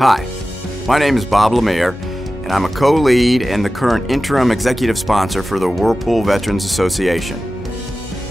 Hi, my name is Bob Lemire, and I'm a co-lead and the current interim executive sponsor for the Whirlpool Veterans Association.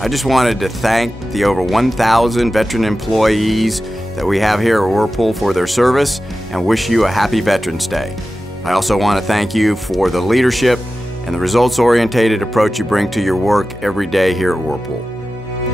I just wanted to thank the over 1,000 veteran employees that we have here at Whirlpool for their service and wish you a happy Veterans Day. I also want to thank you for the leadership and the results-oriented approach you bring to your work every day here at Whirlpool.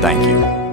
Thank you.